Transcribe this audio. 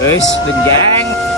Is, the gang.